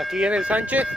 aquí en el Sánchez.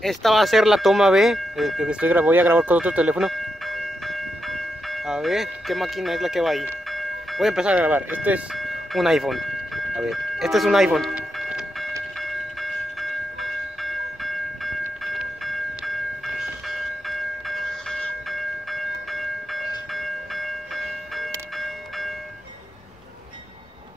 Esta va a ser la toma B, eh, estoy, voy a grabar con otro teléfono. A ver, ¿qué máquina es la que va ahí? Voy a empezar a grabar. Este es un iPhone. A ver, este es un iPhone.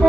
Se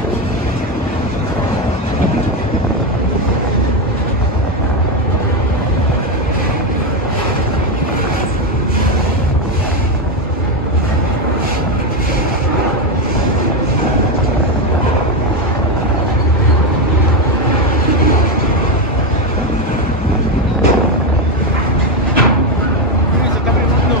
está frenando.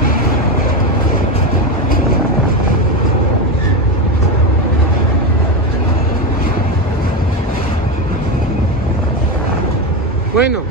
Bueno,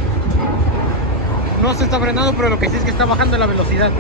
no se está frenando, pero lo que sí es que está bajando la velocidad.